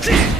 进